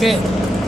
che,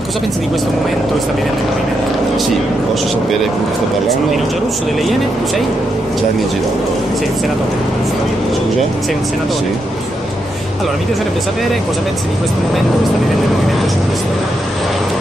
cosa pensi di questo momento che sta vivendo il movimento? Sì, posso sapere con chi sto Sono parlando? Dino Giarusso delle Iene, tu sei? Gianni Girotto. Sei un senatore. Scusa? Sei un senatore? Sì. Allora, mi piacerebbe sapere cosa pensi di questo momento che sta vivendo il Movimento 5 Stelle.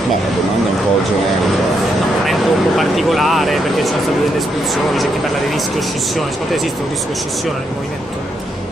Ma la domanda è un po' generica. No, un momento un po' particolare perché ci sono state delle espulsioni, c'è chi parla di rischio scissione. Secondo te esiste un rischio scissione nel movimento?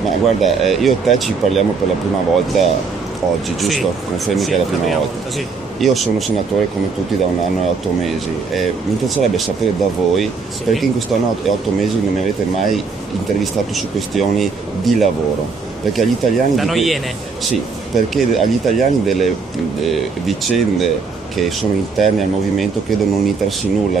Ma guarda, eh, io e te ci parliamo per la prima volta oggi, giusto? Sì. Confermi Sì, che è la prima volta. volta. Sì. Io sono senatore come tutti da un anno e otto mesi e mi piacerebbe sapere da voi Sì. perché in questo anno e otto mesi non mi avete mai intervistato su questioni di lavoro. Perché agli italiani... Da noi Iene? Sì, perché agli italiani delle eh, vicende che sono interne al movimento credo non interessi nulla,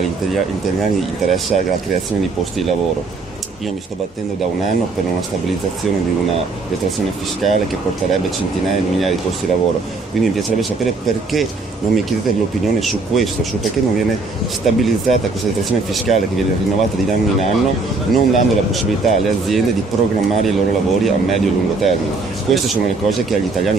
agli italiani interessa la creazione di posti di lavoro. Io mi sto battendo da un anno per una stabilizzazione di una detrazione fiscale che porterebbe centinaia di migliaia di posti di lavoro. Quindi mi piacerebbe sapere perché non mi chiedete l'opinione su questo, su perché non viene stabilizzata questa detrazione fiscale che viene rinnovata di anno in anno, non dando la possibilità alle aziende di programmare i loro lavori a medio e lungo termine. Queste sono le cose che agli italiani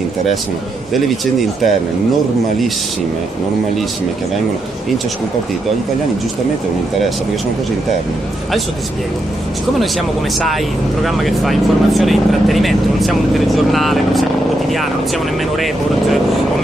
interessano. Delle vicende interne normalissime, normalissime che avvengono in ciascun partito, agli italiani giustamente non interessa perché sono cose interne. Adesso ti spiego. Siccome noi siamo, come sai, un programma che fa informazione e intrattenimento, non siamo un telegiornale, non siamo un quotidiano, non siamo nemmeno Report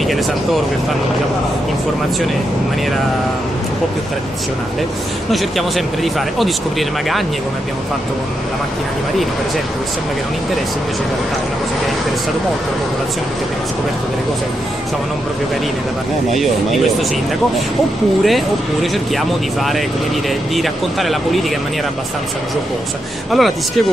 o Michele Santoro che fanno diciamo, informazione in maniera un po' più tradizionale, noi cerchiamo sempre di fare o di scoprire magagne come abbiamo fatto con la macchina di Marino per esempio, che sembra che non interessa, invece in realtà è una cosa che ha interessato molto la popolazione perché abbiamo scoperto delle cose diciamo, non proprio carine da parte No, ma io- ma di io- questo sindaco, oppure, oppure cerchiamo di fare, come dire, di raccontare la politica in maniera abbastanza giocosa. Allora ti spiego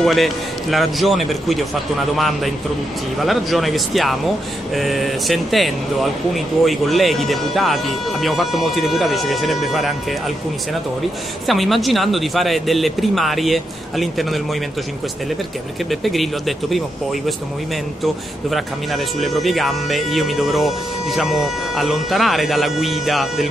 qual è la ragione per cui ti ho fatto una domanda introduttiva. La ragione è che stiamo eh, sentendo alcuni tuoi colleghi deputati, abbiamo fatto molti deputati, ci piacerebbe fare anche alcuni senatori, stiamo immaginando di fare delle primarie all'interno del Movimento 5 Stelle. Perché? Perché Beppe Grillo ha detto prima o poi questo movimento dovrà camminare sulle proprie gambe, io mi dovrò diciamo, allontanare dalla guida del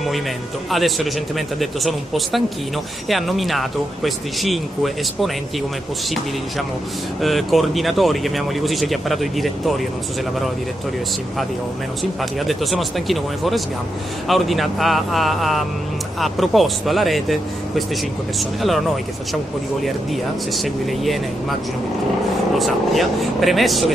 movimento. Adesso recentemente ha detto sono un po' stanchino e ha nominato questi cinque esponenti come possibili diciamo, eh, coordinatori, chiamiamoli così, c'è chi ha parlato di direttorio, non so se la parola direttorio è simpatica o meno simpatica, ha detto sono stanchino come Forrest Gump, ha, ordinato, ha, ha- ha- ha proposto alla rete queste cinque persone. Allora noi che facciamo un po' di goliardia, se segui le Iene immagino che tu lo sappia, premesso che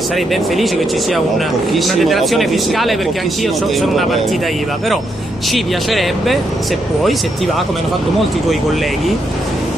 sarei ben felice che ci sia un- una detrazione fiscale perché anch'io so- sono una per- partita IVA, però ci piacerebbe, se puoi, se ti va, come hanno fatto molti tuoi colleghi,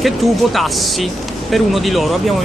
che tu votassi per uno di loro. Abbiamo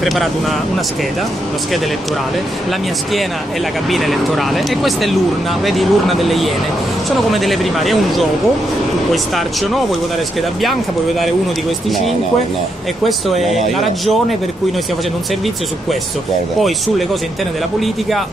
preparato una, una scheda, una scheda elettorale, la mia schiena è la cabina elettorale e questa è l'urna, vedi l'urna delle Iene. Sono come delle primarie, è un gioco, tu puoi starci o no, puoi votare scheda bianca, puoi votare uno di questi No, cinque no, no. e questa è la io- ragione per cui noi stiamo facendo un servizio su questo. Guarda. Poi sulle cose interne della politica,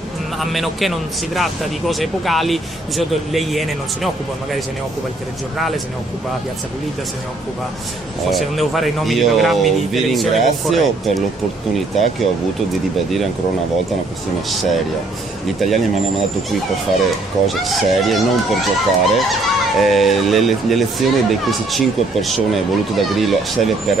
a meno che non si tratta di cose epocali, di solito le Iene non se ne occupano, magari se ne occupa il telegiornale, se ne occupa Piazza Pulita, se ne occupa, forse non devo fare i nomi di programmi di vi ringrazio per l'opportunità che ho avuto di ribadire ancora una volta una questione seria. Gli italiani mi hanno mandato qui per fare cose serie, non per giocare. Eh, le, le- le elezioni di queste cinque persone volute da Grillo serve per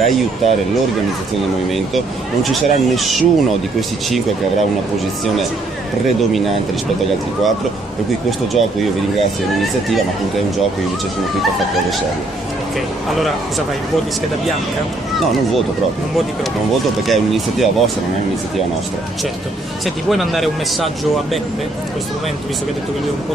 aiutare l'organizzazione del movimento. Non ci sarà nessuno di questi cinque che avrà una posizione predominante rispetto agli altri quattro, per cui questo gioco io vi ringrazio dell'iniziativa, ma comunque è un gioco, io invece sono qui per fare cose serie. Ok, allora cosa fai? Voti scheda bianca? No, non voto proprio. Non voti proprio? Non voto perché è un'iniziativa vostra, non è un'iniziativa nostra. Certo. Senti, puoi mandare un messaggio a Beppe in questo momento, visto che hai detto che lui è un po'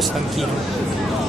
stanchino?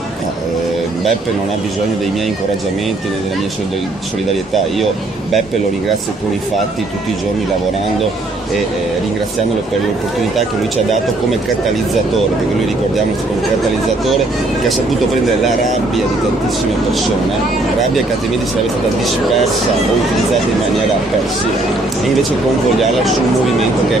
Eh, Beppe non ha bisogno dei miei incoraggiamenti né della mia solid- solidarietà. Io Beppe lo ringrazio con i fatti tutti i giorni lavorando e eh, ringraziandolo per l'opportunità che lui ci ha dato come catalizzatore, perché lui ricordiamo è stato un catalizzatore che ha saputo prendere la rabbia di tantissime persone, rabbia che altrimenti sarebbe stata dispersa o utilizzata in maniera persica, e invece convogliarla su un movimento che è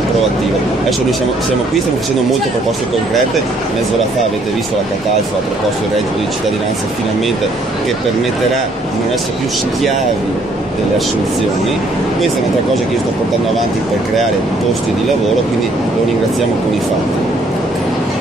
proattivo. Adesso noi siamo, siamo qui, stiamo facendo molte proposte concrete, mezz'ora fa avete visto la Catalfo ha proposto il reddito di cittadinanza finalmente che permetterà di non essere più schiavi delle assunzioni. Questa è un'altra cosa che io sto portando avanti per creare posti di lavoro, quindi lo ringraziamo con i fatti.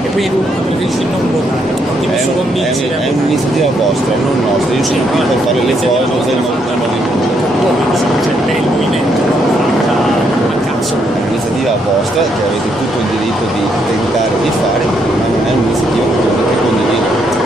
E quindi tu preferisci non votare, non ti È, posso un- è convincere un- è votare. un'iniziativa vostra, non nostra. Io sono qui per fare le cose del un'iniziativa vostra che avete tutto il diritto di tentare di fare, ma non è un'iniziativa che condivido.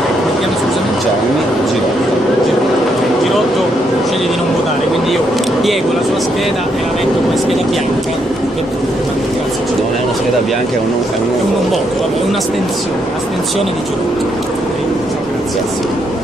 Giovanni Girotto. Girotto. Girotto sceglie di non votare, quindi io piego la sua scheda e la metto come scheda bianca. Non è una scheda bianca, è un, è un, È un voto, vabbè, è un'astensione, astensione di. Ciao, grazie. Grazie.